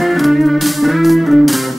Música